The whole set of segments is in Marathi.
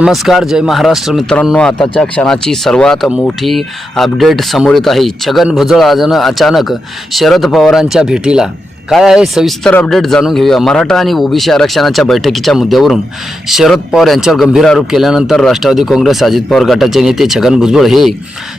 नमस्कार जय महाराष्ट्र मित्रांनो. आताच्या क्षणाची सर्वात मोठी अपडेट समोर येत आहे. छगन भुजळ आजनं अचानक शरद पवारांच्या भेटीला. काय आहे? सविस्तर अपडेट जाणून घेऊया. मराठा आणि ओबीसी आरक्षणाच्या बैठकीच्या मुद्द्यावरून शरद पवार यांच्यावर गंभीर आरोप केल्यानंतर राष्ट्रवादी काँग्रेस अजित पवार गटाचे नेते छगन भुजबळ हे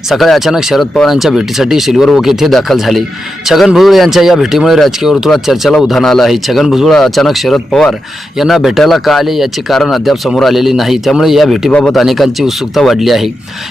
सकाळी अचानक शरद पवार यांच्या भेटीसाठी सिल्वर ओक येथे दाखल झाले. छगन भुजबळ यांच्या या भेटीमुळे राजकीय वर्तुळात चर्चेला उधाण आलं आहे. छगन भुजबळ अचानक शरद पवार यांना भेटायला का आले याचे कारण अद्याप समोर आलेले नाही. त्यामुळे या भेटीबाबत अनेकांची उत्सुकता वाढली आहे.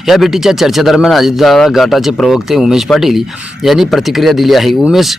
या भेटीच्या चर्चेदरम्यान अजितदादा गटाचे प्रवक्ते उमेश पाटील यांनी प्रतिक्रिया दिली आहे. उमेश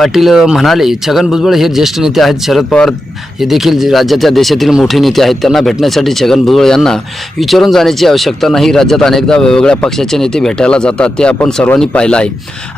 पाटील म्हणाले छगन भुजबळ हे ज्येष्ठ नेते आहेत. शरद पवार हे देखील जे राज्याच्या देशातील मोठे नेते आहेत. त्यांना भेटण्यासाठी छगन भुजबळ यांना विचारून जाण्याची आवश्यकता नाही. राज्यात अनेकदा वेगवेगळ्या पक्षाचे नेते भेटायला जातात. ते आपण सर्वांनी पाहिलं आहे.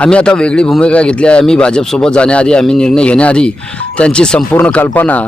आम्ही आता वेगळी भूमिका घेतली आहे. आम्ही भाजपसोबत जाण्याआधी आम्ही निर्णय घेण्याआधी त्यांची संपूर्ण कल्पना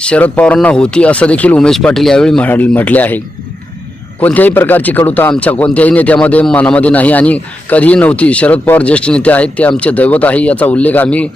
शरद पवारांना होती असं देखील उमेश पाटील यावेळी म्हणाले म्हटले आहे. कोणत्याही प्रकारची कडुता आमच्या कोणत्याही नेत्यामध्ये मनामध्ये नाही आणि कधीही नव्हती. शरद पवार ज्येष्ठ नेते आहेत ते आमचे दैवत आहे याचा उल्लेख आम्ही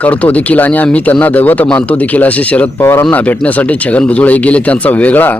करतो देखील आणि आम्ही त्यांना दैवत मानतो देखील. असे शरद पवारांना भेटण्यासाठी छगन भुजबळ हे गेले. त्यांचा वेगळा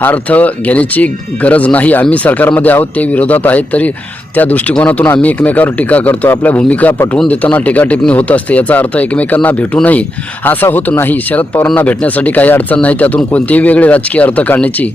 अर्थ घेण्याची गरज नाही. आम्ही सरकारमध्ये आहोत ते विरोधात आहेत तरी त्या दृष्टिकोनातून आम्ही एकमेकावर टीका करतो. आपल्या भूमिका पटवून देताना टीकाटिपणी होत असते. याचा अर्थ एकमेकांना भेटूनही असा होत नाही. शरद पवारांना भेटण्यासाठी काही अडचण नाही. त्यातून कोणतेही वेगळे राजकीय अर्थ काढण्याची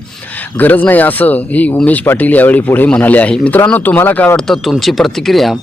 गरज नाही असं ही उमेश पाटील यावेळी पुढे म्हणाले आहे. मित्रांनो तुम्हाला काय वाटतं? तुमची प्रतिक्रिया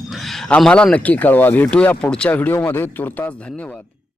आम्हाला नक्की कळवा. भेटूया पुढच्या व्हिडिओमध्ये. तुर्तास धन्यवाद.